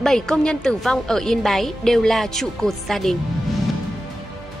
7 công nhân tử vong ở Yên Bái đều là trụ cột gia đình.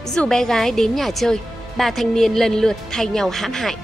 Dù bé gái đến nhà chơi, ba thanh niên lần lượt thay nhau hãm hại.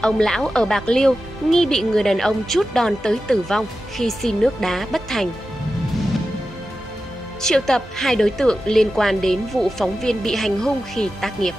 Ông lão ở Bạc Liêu nghi bị người đàn ông chút đòn tới tử vong khi xin nước đá bất thành. Triệu tập hai đối tượng liên quan đến vụ phóng viên bị hành hung khi tác nghiệp.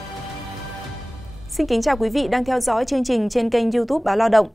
Xin kính chào quý vị đang theo dõi chương trình trên kênh YouTube Báo Lao động.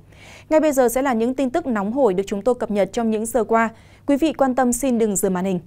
Ngay bây giờ sẽ là những tin tức nóng hổi được chúng tôi cập nhật trong những giờ qua. Quý vị quan tâm xin đừng rời màn hình.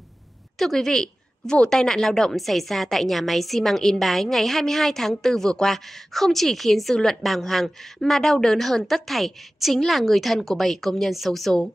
Thưa quý vị, Vụ tai nạn lao động xảy ra tại nhà máy xi măng Yên Bái ngày 22 tháng 4 vừa qua không chỉ khiến dư luận bàng hoàng mà đau đớn hơn tất thảy chính là người thân của 7 công nhân xấu số.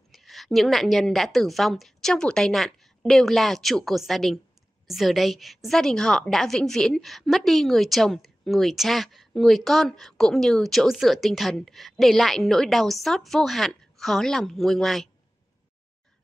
Những nạn nhân đã tử vong trong vụ tai nạn đều là trụ cột gia đình. Giờ đây, gia đình họ đã vĩnh viễn mất đi người chồng, người cha, người con cũng như chỗ dựa tinh thần, để lại nỗi đau xót vô hạn, khó lòng nguôi ngoài.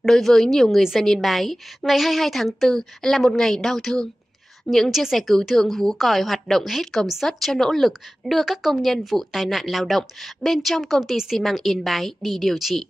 Đối với nhiều người dân Yên Bái, ngày 22 tháng 4 là một ngày đau thương. Những chiếc xe cứu thương hú còi hoạt động hết công suất cho nỗ lực đưa các công nhân vụ tai nạn lao động bên trong công ty xi măng Yên Bái đi điều trị.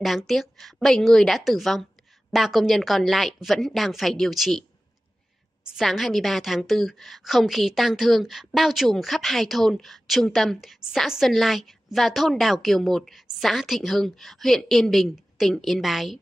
Đáng tiếc, 7 người đã tử vong, ba công nhân còn lại vẫn đang phải điều trị. Sáng 23 tháng 4, không khí tang thương bao trùm khắp hai thôn, trung tâm, xã Xuân Lai và thôn Đào Kiều 1, xã Thịnh Hưng, huyện Yên Bình, tỉnh Yên Bái.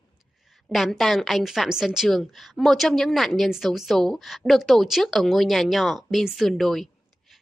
Đám tang anh Phạm Xuân Trường, một trong những nạn nhân xấu số, được tổ chức ở ngôi nhà nhỏ bên sườn đồi.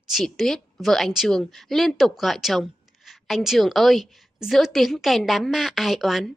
Chị Tuyết, vợ anh Trường, liên tục gọi chồng. Anh Trường ơi, giữa tiếng kèn đám ma ai oán.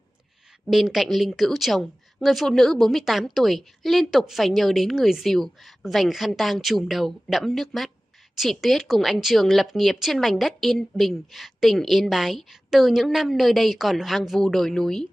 Bên cạnh linh cữu chồng, người phụ nữ 48 tuổi liên tục phải nhờ đến người dìu, vành khăn tang trùm đầu, đẫm nước mắt. Chị Tuyết cùng anh Trường lập nghiệp trên mảnh đất Yên Bình, tỉnh Yên Bái, từ những năm nơi đây còn hoang vu đồi núi.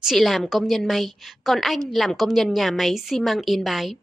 Chị làm công nhân may, còn anh làm công nhân nhà máy xi măng Yên Bái.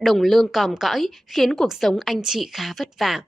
Đồng lương còm cõi khiến cuộc sống anh chị khá vất vả.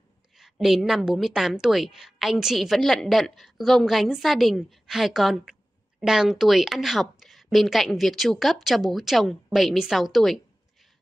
Đến năm 48 tuổi, anh chị vẫn lận đận, gồng gánh gia đình, hai con. Đang tuổi ăn học, bên cạnh việc chu cấp cho bố chồng 76 tuổi.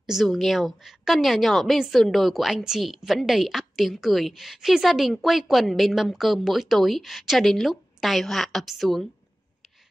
Dù nghèo, căn nhà nhỏ bên sườn đồi của anh chị vẫn đầy ắp tiếng cười khi gia đình quây quần bên mâm cơm mỗi tối cho đến lúc tai họa ập xuống.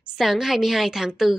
Sáng 22 tháng 4,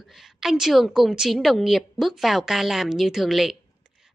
anh Trường cùng 9 đồng nghiệp bước vào ca làm như thường lệ.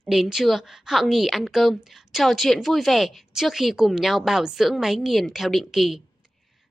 Đến trưa, họ nghỉ ăn cơm, trò chuyện vui vẻ trước khi cùng nhau bảo dưỡng máy nghiền theo định kỳ.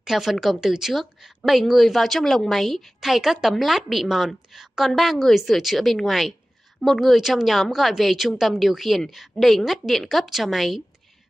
Theo phân công từ trước, 7 người vào trong lồng máy thay các tấm lát bị mòn, còn 3 người sửa chữa bên ngoài. Một người trong nhóm gọi về trung tâm điều khiển để ngắt điện cấp cho máy.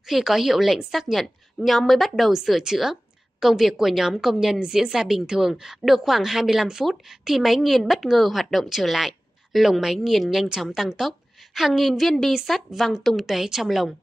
Khi có hiệu lệnh xác nhận, nhóm mới bắt đầu sửa chữa. Công việc của nhóm công nhân diễn ra bình thường, được khoảng 25 phút thì máy nghiền bất ngờ hoạt động trở lại. Lồng máy nghiền nhanh chóng tăng tốc, hàng nghìn viên bi sắt văng tung tóe trong lồng.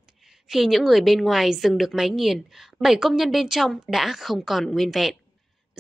Khi những người bên ngoài dừng được máy nghiền, bảy công nhân bên trong đã không còn nguyên vẹn.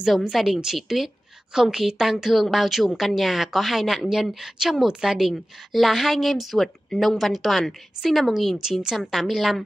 Giống gia đình chị Tuyết, không khí tang thương bao trùm căn nhà có hai nạn nhân trong một gia đình là hai anh em ruột Nông Văn Toàn sinh năm 1985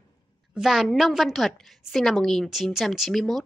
và Nông Văn Thuật sinh năm 1991.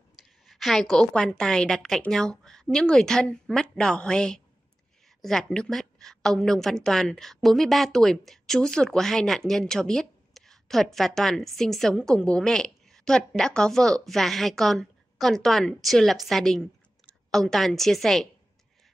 Hai cỗ quan tài đặt cạnh nhau, những người thân mắt đỏ hoe. Gạt nước mắt, ông Nông Văn Toàn, 43 tuổi, chú ruột của hai nạn nhân cho biết. Thuật và Toàn sinh sống cùng bố mẹ. Thuật đã có vợ và hai con, còn Toàn chưa lập gia đình. Ông Toàn chia sẻ,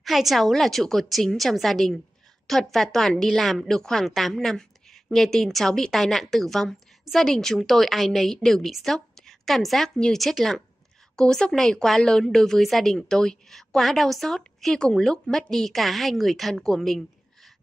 hai cháu là trụ cột chính trong gia đình. Thuật và Toàn đi làm được khoảng 8 năm. Nghe tin cháu bị tai nạn tử vong, gia đình chúng tôi ai nấy đều bị sốc, cảm giác như chết lặng. Cú sốc này quá lớn đối với gia đình tôi, quá đau xót khi cùng lúc mất đi cả hai người thân của mình.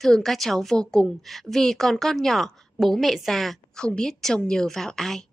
Thương các cháu vô cùng vì còn con nhỏ, bố mẹ già không biết trông nhờ vào ai.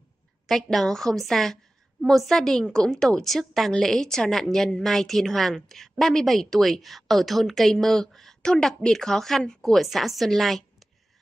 Cách đó không xa, một gia đình cũng tổ chức tang lễ cho nạn nhân Mai Thiên Hoàng, 37 tuổi, ở thôn Cây Mơ, thôn đặc biệt khó khăn của xã Xuân Lai.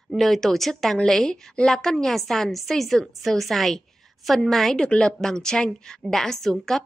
Nơi tổ chức tang lễ là căn nhà sàn xây dựng sơ sài, phần mái được lợp bằng tranh đã xuống cấp.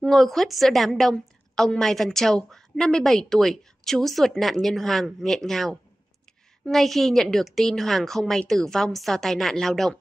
Ngồi khuất giữa đám đông, ông Mai Văn Châu, 57 tuổi, chú ruột nạn nhân Hoàng, nghẹn ngào. Ngay khi nhận được tin Hoàng không may tử vong do tai nạn lao động,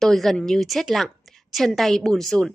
tôi gần như chết lặng, chân tay bùn rùn.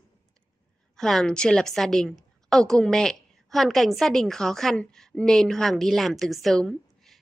Hoàng chưa lập gia đình, ở cùng mẹ, hoàn cảnh gia đình khó khăn nên Hoàng đi làm từ sớm.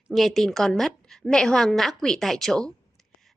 Nghe tin con mất, mẹ Hoàng ngã quỵ tại chỗ.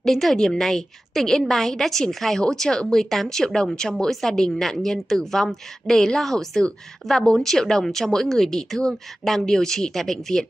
Đến thời điểm này, tỉnh Yên Bái đã triển khai hỗ trợ 18 triệu đồng cho mỗi gia đình nạn nhân tử vong để lo hậu sự và 4 triệu đồng cho mỗi người bị thương đang điều trị tại bệnh viện.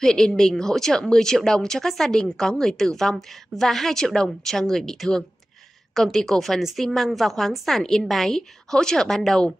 Huyện Yên Bình hỗ trợ 10 triệu đồng cho các gia đình có người tử vong và 2 triệu đồng cho người bị thương. Công ty cổ phần xi măng và khoáng sản Yên Bái hỗ trợ ban đầu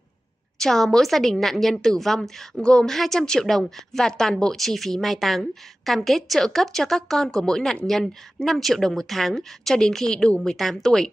cho mỗi gia đình nạn nhân tử vong gồm 200 triệu đồng và toàn bộ chi phí mai táng, cam kết trợ cấp cho các con của mỗi nạn nhân 5 triệu đồng một tháng cho đến khi đủ 18 tuổi.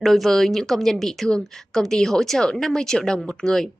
Đối với những công nhân bị thương, công ty hỗ trợ 50 triệu đồng một người.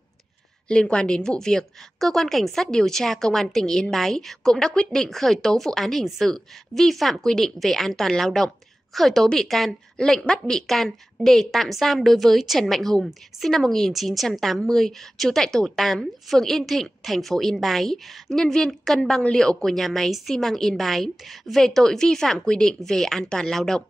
Liên quan đến vụ việc, cơ quan cảnh sát điều tra công an tỉnh Yên Bái cũng đã quyết định khởi tố vụ án hình sự vi phạm quy định về an toàn lao động, khởi tố bị can, lệnh bắt bị can để tạm giam đối với Trần Mạnh Hùng, sinh năm 1980, trú tại tổ 8, phường Yên Thịnh, thành phố Yên Bái, nhân viên cân băng liệu của nhà máy xi măng Yên Bái, về tội vi phạm quy định về an toàn lao động.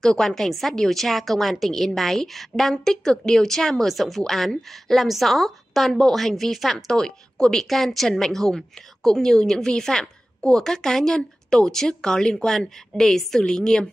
Cơ quan Cảnh sát điều tra Công an tỉnh Yên Bái đang tích cực điều tra mở rộng vụ án, làm rõ toàn bộ hành vi phạm tội của bị can Trần Mạnh Hùng, cũng như những vi phạm của các cá nhân, tổ chức có liên quan để xử lý nghiêm.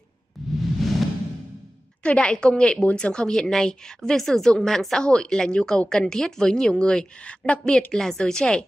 Thời đại công nghệ 4.0 hiện nay, việc sử dụng mạng xã hội là nhu cầu cần thiết với nhiều người, đặc biệt là giới trẻ.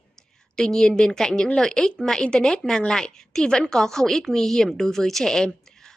Tuy nhiên, bên cạnh những lợi ích mà Internet mang lại thì vẫn có không ít nguy hiểm đối với trẻ em.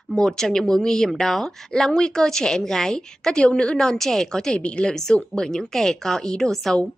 Một trong những mối nguy hiểm đó là nguy cơ trẻ em gái, các thiếu nữ non trẻ có thể bị lợi dụng bởi những kẻ có ý đồ xấu.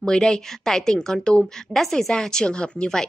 Mới đây, tại tỉnh Con Tum đã xảy ra trường hợp như vậy.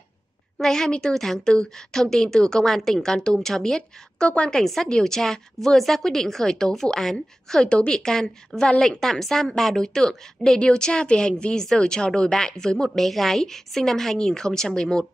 Ngày 24 tháng 4, thông tin từ Công an tỉnh Con Tum cho biết, cơ quan cảnh sát điều tra vừa ra quyết định khởi tố vụ án, khởi tố bị can và lệnh tạm giam 3 đối tượng để điều tra về hành vi dở trò đồi bại với một bé gái sinh năm 2011.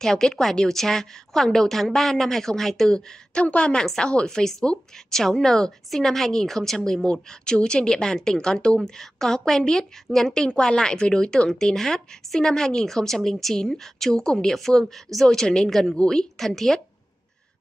Theo kết quả điều tra, khoảng đầu tháng 3 năm 2024, thông qua mạng xã hội Facebook, cháu N, sinh năm 2011, trú trên địa bàn tỉnh Con Tum, có quen biết, nhắn tin qua lại với đối tượng tên H, sinh năm 2009, trú cùng địa phương, rồi trở nên gần gũi, thân thiết.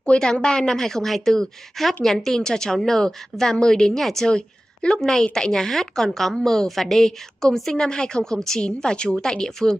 Cuối tháng 3 năm 2024, H nhắn tin cho cháu N và mời đến nhà chơi. Lúc này tại nhà hát còn có M và D cùng sinh năm 2009 và trú tại địa phương.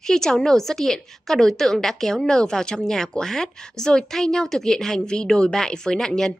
Khi cháu N xuất hiện, các đối tượng đã kéo N vào trong nhà của Hát rồi thay nhau thực hiện hành vi đồi bại với nạn nhân.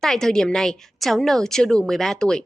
Tại thời điểm này, cháu N chưa đủ 13 tuổi.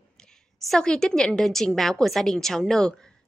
Sau khi tiếp nhận đơn trình báo của gia đình cháu N,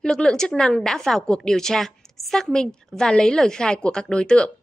lực lượng chức năng đã vào cuộc điều tra, xác minh và lấy lời khai của các đối tượng.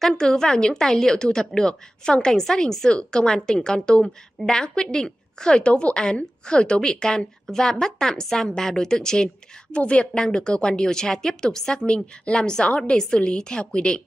Căn cứ vào những tài liệu thu thập được, Phòng Cảnh sát Hình sự Công an tỉnh Con Tum đã quyết định khởi tố vụ án, khởi tố bị can và bắt tạm giam ba đối tượng trên. Vụ việc đang được cơ quan điều tra tiếp tục xác minh, làm rõ để xử lý theo quy định.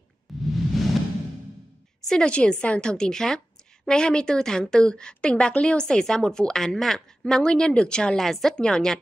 Xin được chuyển sang thông tin khác. Ngày 24 tháng 4, tỉnh Bạc Liêu xảy ra một vụ án mạng mà nguyên nhân được cho là rất nhỏ nhặt.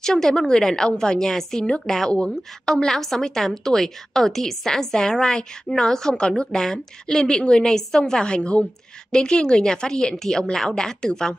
Trông thấy một người đàn ông vào nhà xin nước đá uống, ông lão 68 tuổi ở thị xã Giá Rai nói không có nước đá, liền bị người này xông vào hành hung. Đến khi người nhà phát hiện thì ông lão đã tử vong.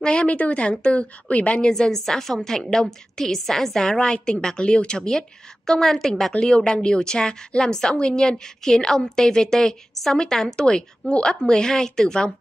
Ngày 24 tháng 4, Ủy ban Nhân dân xã Phong Thạnh Đông, thị xã Giá Rai, tỉnh Bạc Liêu cho biết, Công an tỉnh Bạc Liêu đang điều tra làm rõ nguyên nhân khiến ông TVT, 68 tuổi, ngụ ấp 12, tử vong.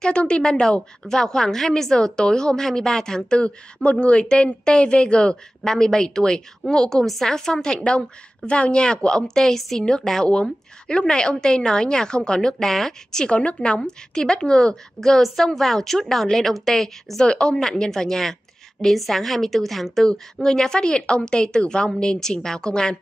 Theo thông tin ban đầu, vào khoảng 20 giờ tối hôm 23 tháng 4, một người tên TVG, 37 tuổi, ngụ cùng xã Phong Thạnh Đông, vào nhà của ông T xin nước đá uống. Lúc này ông T nói nhà không có nước đá, chỉ có nước nóng, thì bất ngờ G xông vào chút đòn lên ông T rồi ôm nạn nhân vào nhà. Đến sáng 24 tháng 4, người nhà phát hiện ông T tử vong nên trình báo công an.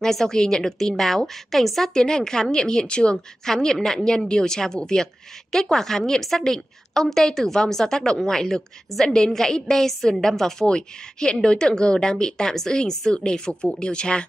Ngay sau khi nhận được tin báo, cảnh sát tiến hành khám nghiệm hiện trường, khám nghiệm nạn nhân điều tra vụ việc. Kết quả khám nghiệm xác định, ông T tử vong do tác động ngoại lực dẫn đến gãy be sườn đâm vào phổi. Hiện đối tượng G đang bị tạm giữ hình sự để phục vụ điều tra.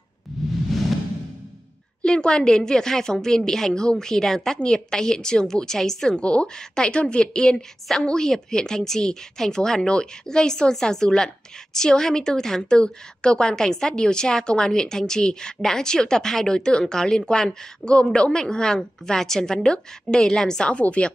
Liên quan đến việc hai phóng viên bị hành hung khi đang tác nghiệp tại hiện trường vụ cháy xưởng gỗ tại thôn Việt Yên, xã Ngũ Hiệp, huyện Thanh Trì, thành phố Hà Nội gây xôn xao dư luận. Chiều 24 tháng 4, cơ quan cảnh sát điều tra công an huyện Thanh Trì đã triệu tập hai đối tượng có liên quan, gồm Đỗ Mạnh Hoàng và Trần Văn Đức để làm rõ vụ việc.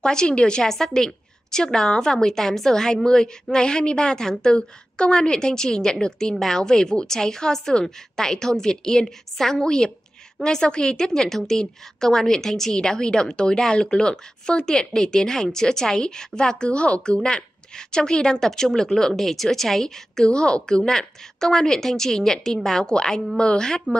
Quá trình điều tra xác định, Trước đó vào 18 giờ 20 ngày 23 tháng 4, Công an huyện Thanh Trì nhận được tin báo về vụ cháy kho xưởng tại thôn Việt Yên, xã Ngũ Hiệp, ngay sau khi tiếp nhận thông tin, Công an huyện Thanh Trì đã huy động tối đa lực lượng, phương tiện để tiến hành chữa cháy và cứu hộ cứu nạn. Trong khi đang tập trung lực lượng để chữa cháy, cứu hộ, cứu nạn, Công an huyện Thanh Trì nhận tin báo của anh MHM,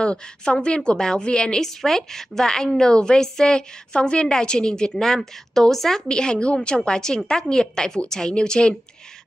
phóng viên của báo VN Express và anh NVC, phóng viên đài truyền hình Việt Nam, tố giác bị hành hung trong quá trình tác nghiệp tại vụ cháy nêu trên.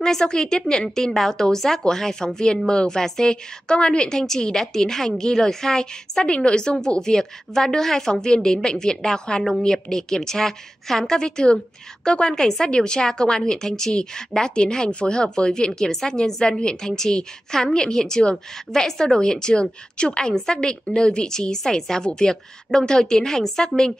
Ngay sau khi tiếp nhận tin báo tố giác của hai phóng viên M và C, Công an huyện Thanh Trì đã tiến hành ghi lời khai, xác định nội dung vụ việc và đưa hai phóng viên đến Bệnh viện Đa khoa Nông nghiệp để kiểm tra, khám các vết thương. Cơ quan Cảnh sát điều tra Công an huyện Thanh Trì đã tiến hành phối hợp với Viện Kiểm sát Nhân dân huyện Thanh Trì khám nghiệm hiện trường, vẽ sơ đồ hiện trường, chụp ảnh xác định nơi vị trí xảy ra vụ việc, đồng thời tiến hành xác minh,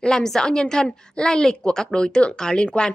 làm rõ nhân thân, lai lịch của các đối tượng có liên quan.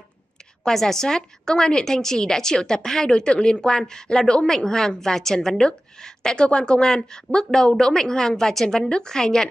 Qua giả soát, Công an huyện Thanh Trì đã triệu tập hai đối tượng liên quan là Đỗ Mạnh Hoàng và Trần Văn Đức. Tại cơ quan công an, bước đầu Đỗ Mạnh Hoàng và Trần Văn Đức khai nhận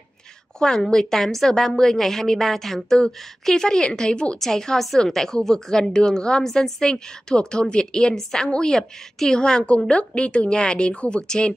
khoảng 18 giờ 30 ngày 23 tháng 4, khi phát hiện thấy vụ cháy kho xưởng tại khu vực gần đường gom dân sinh thuộc thôn Việt Yên, xã Ngũ Hiệp, thì Hoàng cùng Đức đi từ nhà đến khu vực trên.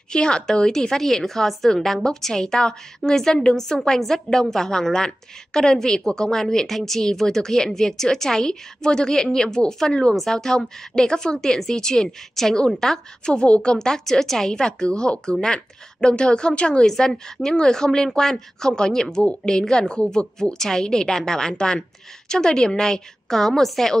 Khi họ tới thì phát hiện kho xưởng đang bốc cháy to, người dân đứng xung quanh rất đông và hoảng loạn. Các đơn vị của công an huyện Thanh Trì vừa thực hiện việc chữa cháy, vừa thực hiện nhiệm vụ phân luồng giao thông để các phương tiện di chuyển, tránh ùn tắc, phục vụ công tác chữa cháy và cứu hộ cứu nạn. Đồng thời không cho người dân, những người không liên quan, không có nhiệm vụ đến gần khu vực vụ cháy để đảm bảo an toàn. Trong thời điểm này, có một xe ô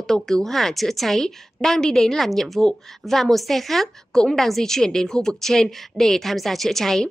tô cứu hỏa chữa cháy đang đi đến làm nhiệm vụ và một xe khác cũng đang di chuyển đến khu vực trên để tham gia chữa cháy.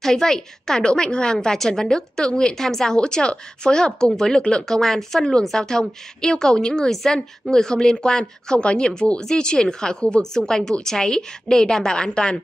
Thấy vậy, cả Đỗ Mạnh Hoàng và Trần Văn Đức tự nguyện tham gia hỗ trợ, phối hợp cùng với lực lượng công an phân luồng giao thông, yêu cầu những người dân, người không liên quan, không có nhiệm vụ di chuyển khỏi khu vực xung quanh vụ cháy để đảm bảo an toàn.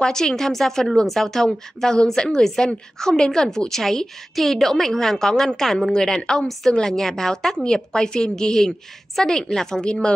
Quá trình tham gia phân luồng giao thông và hướng dẫn người dân không đến gần vụ cháy, thì Đỗ Mạnh Hoàng có ngăn cản một người đàn ông xưng là nhà báo tác nghiệp quay phim ghi hình, xác định là phóng viên M.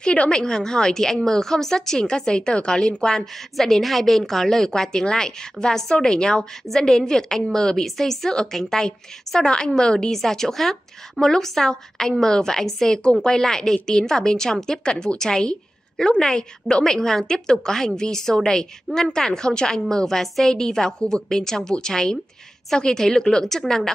Khi Đỗ Mạnh Hoàng hỏi thì anh M không xuất trình các giấy tờ có liên quan, dẫn đến hai bên có lời qua tiếng lại và xô đẩy nhau, dẫn đến việc anh M bị xây xước ở cánh tay. Sau đó anh M đi ra chỗ khác. Một lúc sau, anh M và anh C cùng quay lại để tiến vào bên trong tiếp cận vụ cháy. Lúc này, Đỗ Mạnh Hoàng tiếp tục có hành vi xô đẩy, ngăn cản không cho anh M và C đi vào khu vực bên trong vụ cháy. Sau khi thấy lực lượng chức năng đã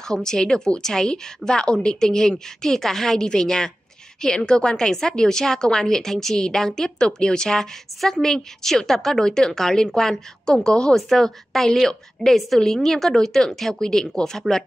khống chế được vụ cháy và ổn định tình hình thì cả hai đi về nhà. Hiện cơ quan cảnh sát điều tra công an huyện Thanh Trì đang tiếp tục điều tra, xác minh, triệu tập các đối tượng có liên quan, củng cố hồ sơ, tài liệu để xử lý nghiêm các đối tượng theo quy định của pháp luật.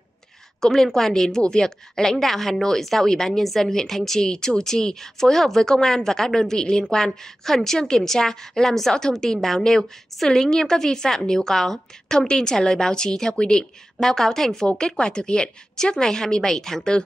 Cũng liên quan đến vụ việc, lãnh đạo Hà Nội giao Ủy ban Nhân dân huyện Thanh Trì chủ trì phối hợp với công an và các đơn vị liên quan khẩn trương kiểm tra, làm rõ thông tin báo nêu, xử lý nghiêm các vi phạm nếu có, thông tin trả lời báo chí theo quy định, báo cáo thành phố kết quả thực hiện trước ngày 27 tháng 4.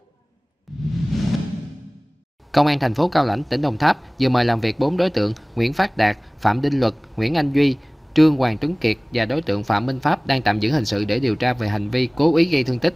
Công an thành phố Cao Lãnh, tỉnh Đồng Tháp vừa mời làm việc 4 đối tượng Nguyễn Phát Đạt, Phạm Đinh Luật, Nguyễn Anh Duy, Trương Hoàng Tuấn Kiệt và đối tượng Phạm Minh Pháp đang tạm giữ hình sự để điều tra về hành vi cố ý gây thương tích.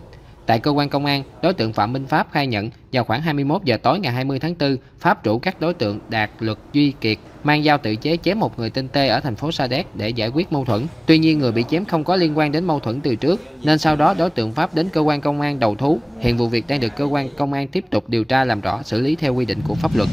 Tại cơ quan công an, đối tượng Phạm Minh Pháp khai nhận vào khoảng 21 giờ tối ngày 20 tháng 4, Pháp rủ các đối tượng Đạt, Luật, Duy, Kiệt mang dao tự chế chém một người tên T ở thành phố Sa Đéc để giải quyết mâu thuẫn. Tuy nhiên người bị chém không có liên quan đến mâu thuẫn từ trước, nên sau đó đối tượng Pháp đến cơ quan công an đầu thú. Hiện vụ việc đang được cơ quan công an tiếp tục điều tra làm rõ, xử lý theo quy định của pháp luật.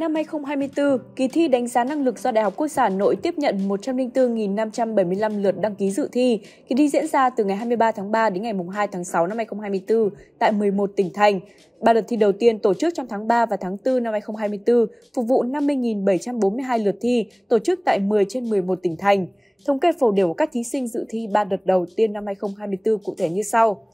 Năm 2024, kỳ thi đánh giá năng lực do Đại học Quốc gia Hà Nội tiếp nhận 104.575 lượt đăng ký dự thi. Kỳ thi diễn ra từ ngày 23 tháng 3 đến ngày 2 tháng 6 năm 2024 tại 11 tỉnh thành. Ba đợt thi đầu tiên tổ chức trong tháng 3 và tháng 4 năm 2024, phục vụ 50.742 lượt thi tổ chức tại 10 trên 11 tỉnh thành. Thống kê phổ điểm của các thí sinh dự thi ba đợt đầu tiên năm 2024 cụ thể như sau.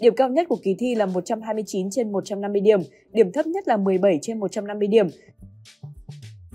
Điểm cao nhất của kỳ thi là 129 trên 150 điểm, điểm thấp nhất là 17 trên 150 điểm,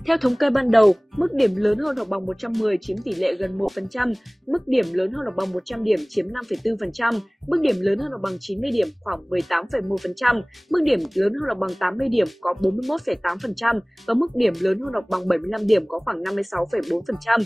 theo thống kê ban đầu, mức điểm lớn hơn hoặc bằng 110 chiếm tỷ lệ gần 1%, mức điểm lớn hơn hoặc bằng 100 điểm chiếm 5,4%, mức điểm lớn hơn hoặc bằng 90 điểm khoảng 18,1%, mức điểm lớn hơn hoặc bằng 80 điểm có 41,8% và mức điểm lớn hơn hoặc bằng 75 điểm có khoảng 56,4%.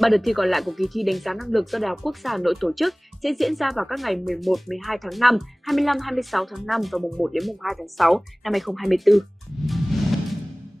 Ba đợt thi còn lại của kỳ thi đánh giá năng lực do Đại học Quốc gia Hà Nội tổ chức sẽ diễn ra vào các ngày 11, 12 tháng 5, 25, 26 tháng 5 và mùng 1 đến mùng 2 tháng 6 năm 2024.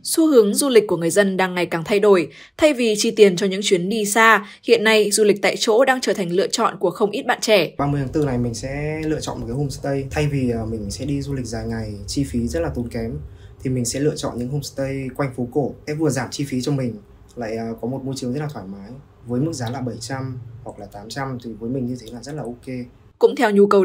Xu hướng du lịch của người dân đang ngày càng thay đổi. Thay vì chi tiền cho những chuyến đi xa, hiện nay du lịch tại chỗ đang trở thành lựa chọn của không ít bạn trẻ. 30 tháng 4 này mình sẽ lựa chọn một cái homestay. Thay vì à, mình sẽ đi du lịch dài ngày, chi phí rất là tốn kém, thì mình sẽ lựa chọn những homestay quanh phố cổ. Sẽ vừa giảm chi phí cho mình, lại à, có một môi trường rất là thoải mái. Với mức giá là 700 hoặc là 800 thì với mình như thế là rất là ok. Cũng theo nhu cầu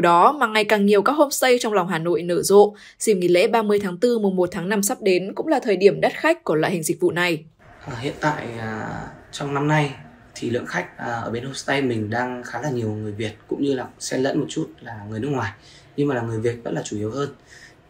đó mà ngày càng nhiều các homestay trong lòng Hà Nội nở rộ. Dịp nghỉ lễ 30 tháng 4 mùng 1 tháng 5 sắp đến cũng là thời điểm đắt khách của loại hình dịch vụ này. À, hiện tại à, trong năm nay thì lượng khách à, ở bên homestay mình đang khá là nhiều người Việt cũng như là xen lẫn một chút là người nước ngoài nhưng mà là người Việt vẫn là chủ yếu hơn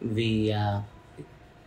vì à,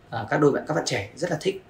à, các đôi bạn các bạn trẻ rất là thích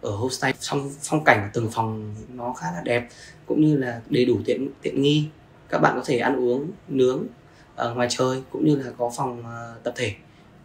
ở homestay trong phong cảnh từng phòng nó khá là đẹp cũng như là đầy đủ tiện tiện nghi các bạn có thể ăn uống nướng ở ngoài trời cũng như là có phòng ờ, tập thể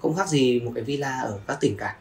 cũng khác gì một cái villa ở các tỉnh cả,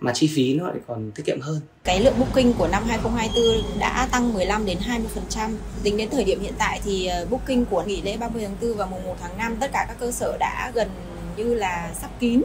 mà chi phí nó lại còn tiết kiệm hơn. Cái lượng booking của năm 2024 đã tăng 15 đến 20%. Tính đến thời điểm hiện tại thì ờ, booking của nghỉ lễ 30 tháng 4 và mùng 1 tháng 5 tất cả các cơ sở đã gần như là sắp kín.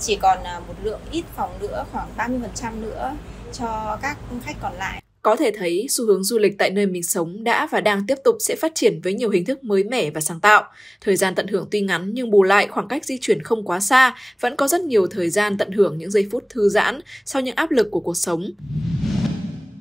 Chỉ còn ờ, một lượng ít phòng nữa, khoảng 30% nữa cho các khách còn lại. Có thể thấy xu hướng du lịch tại nơi mình sống đã và đang tiếp tục sẽ phát triển với nhiều hình thức mới mẻ và sáng tạo. Thời gian tận hưởng tuy ngắn nhưng bù lại khoảng cách di chuyển không quá xa, vẫn có rất nhiều thời gian tận hưởng những giây phút thư giãn sau những áp lực của cuộc sống.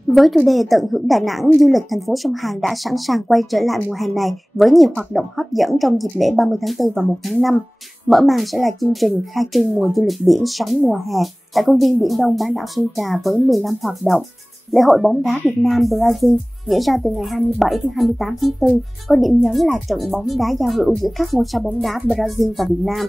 Với chủ đề tận hưởng Đà Nẵng, du lịch thành phố sông Hàn đã sẵn sàng quay trở lại mùa hè này với nhiều hoạt động hấp dẫn trong dịp lễ 30 tháng 4 và 1 tháng 5. Mở màn sẽ là chương trình khai trương mùa du lịch biển sóng mùa hè tại công viên Biển Đông bán đảo Sơn Trà với 15 hoạt động. Lễ hội bóng đá Việt Nam Brazil diễn ra từ ngày 27 đến 28 tháng 4 có điểm nhấn là trận bóng đá giao hữu giữa các ngôi sao bóng đá Brazil và Việt Nam.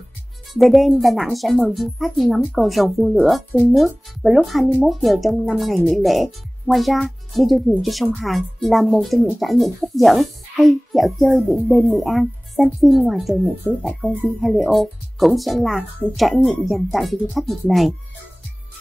Về đêm, Đà Nẵng sẽ mời du khách ngắm cầu rồng phun lửa, phun nước vào lúc 21 giờ trong 5 ngày nghỉ lễ. Ngoài ra, đi du thuyền trên sông Hàn là một trong những trải nghiệm hấp dẫn hay dạo chơi biển đêm Mỹ An, xem phim ngoài trời miễn phí tại công viên Helio cũng sẽ là những trải nghiệm dành tặng cho du khách dịp này.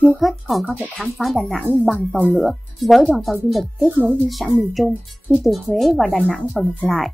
Du khách còn có thể khám phá Đà Nẵng bằng tàu lửa với đoàn tàu du lịch kết nối di sản miền Trung đi từ Huế và Đà Nẵng và ngược lại.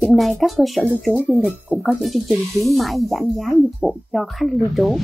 Dịp này, các cơ sở lưu trú du lịch cũng có những chương trình khuyến mãi giảm giá dịch vụ cho khách lưu trú.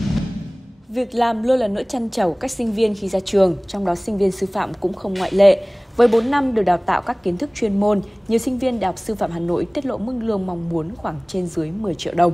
Việc làm luôn là nỗi chăn trở các sinh viên khi ra trường, trong đó sinh viên sư phạm cũng không ngoại lệ. Với 4 năm được đào tạo các kiến thức chuyên môn, nhiều sinh viên Đại học Sư phạm Hà Nội tiết lộ mức lương mong muốn khoảng trên dưới 10 triệu đồng.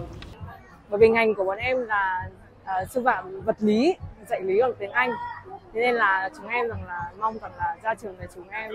Bởi vì ngành của bọn em là uh, sư phạm vật lý, dạy lý bằng tiếng Anh. Thế nên là chúng em rằng là mong rằng là ra trường này chúng em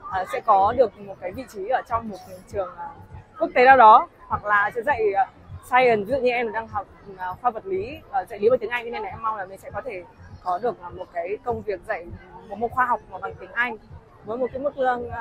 uh, sẽ có được một cái vị trí ở trong một trường uh, quốc tế nào đó hoặc là sẽ dạy uh, science ví dụ như em đang học uh, khoa vật lý uh, dạy lý bằng tiếng Anh nên là em mong là mình sẽ có thể có được uh, một cái công việc dạy một môn khoa học mà bằng tiếng Anh với một cái mức lương uh,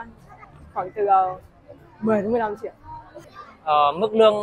khoảng từ uh, 10 đến 15 triệu. uh, mức lương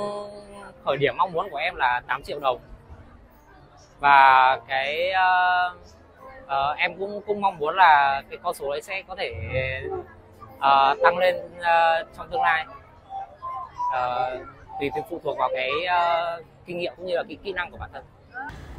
khởi điểm mong muốn của em là 8 triệu đồng và cái uh, uh, em cũng cũng mong muốn là cái con số ấy sẽ có thể uh, tăng lên uh, trong tương lai uh, tùy phụ thuộc vào cái uh, kinh nghiệm cũng như là cái kỹ năng của bản thân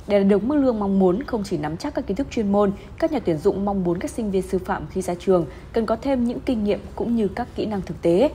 để đạt được mức lương mong muốn, không chỉ nắm chắc các kiến thức chuyên môn, các nhà tuyển dụng mong muốn các sinh viên sư phạm khi ra trường cần có thêm những kinh nghiệm cũng như các kỹ năng thực tế.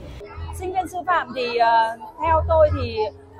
Sinh viên sư phạm thì uh, theo tôi thì uh,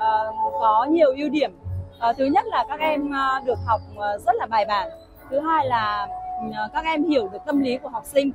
có nhiều ưu điểm. Ờ, thứ nhất là các em ờ, được học ờ, rất là bài bản. Thứ hai là ừ, các em hiểu được tâm lý của học sinh.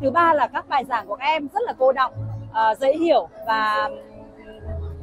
Thứ ba là các bài giảng của các em rất là cô động, dễ hiểu và ừ,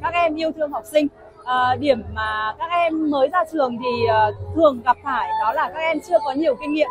các em yêu thương học sinh à, điểm mà các em mới ra trường thì thường gặp phải đó là các em chưa có nhiều kinh nghiệm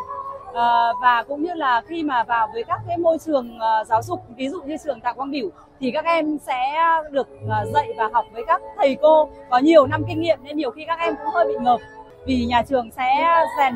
à, và cũng như là khi mà vào với các cái môi trường ờ, giáo dục ví dụ như trường Tạ Quang Biểu thì các em sẽ được ờ, dạy và học với các thầy cô có nhiều năm kinh nghiệm nên nhiều khi các em cũng hơi bị ngợp. Vì nhà trường sẽ rèn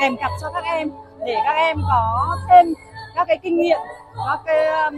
kèm cặp cho các em để các em có thêm các cái kinh nghiệm các cái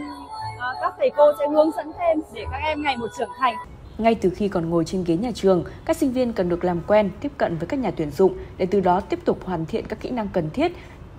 các thầy cô sẽ hướng dẫn thêm để các em ngày một trưởng thành. Ngay từ khi còn ngồi trên ghế nhà trường, các sinh viên cần được làm quen, tiếp cận với các nhà tuyển dụng để từ đó tiếp tục hoàn thiện các kỹ năng cần thiết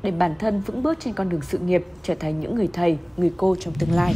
để bản thân vững bước trên con đường sự nghiệp, trở thành những người thầy, người cô trong tương lai.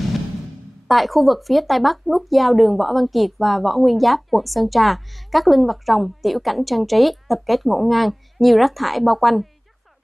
Tại khu vực phía Tây Bắc, nút giao đường Võ Văn Kiệt và Võ Nguyên Giáp, quận Sơn Trà, các linh vật rồng, tiểu cảnh trang trí, tập kết ngổn ngang, nhiều rác thải bao quanh.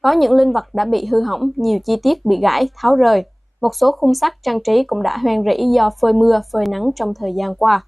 Có những linh vật đã bị hư hỏng, nhiều chi tiết bị gãy, tháo rời. Một số khung sắt trang trí cũng đã hoen rỉ do phơi mưa, phơi nắng trong thời gian qua.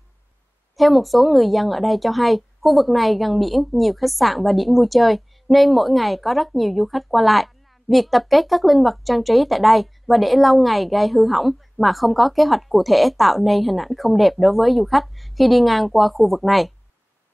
Theo một số người dân ở đây cho hay, khu vực này gần biển, nhiều khách sạn và điểm vui chơi, nên mỗi ngày có rất nhiều du khách qua lại. Việc tập kết các linh vật trang trí tại đây và để lâu ngày gây hư hỏng mà không có kế hoạch cụ thể tạo nên hình ảnh không đẹp đối với du khách khi đi ngang qua khu vực này.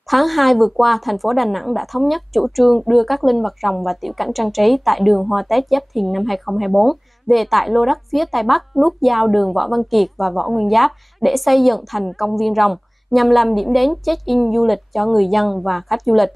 Tháng 2 vừa qua, thành phố Đà Nẵng đã thống nhất chủ trương đưa các linh vật rồng và tiểu cảnh trang trí tại đường Hoa Tết Giáp Thìn năm 2024 về tại lô đất phía Tây Bắc nút giao đường Võ Văn Kiệt và Võ Nguyên Giáp để xây dựng thành công viên rồng, nhằm làm điểm đến check-in du lịch cho người dân và khách du lịch.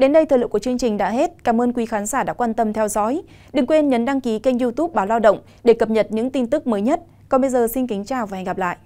Đến đây thời lượng của chương trình đã hết. Cảm ơn quý khán giả đã quan tâm theo dõi. Đừng quên nhấn đăng ký kênh youtube Báo Lao động để cập nhật những tin tức mới nhất. Còn bây giờ xin kính chào và hẹn gặp lại.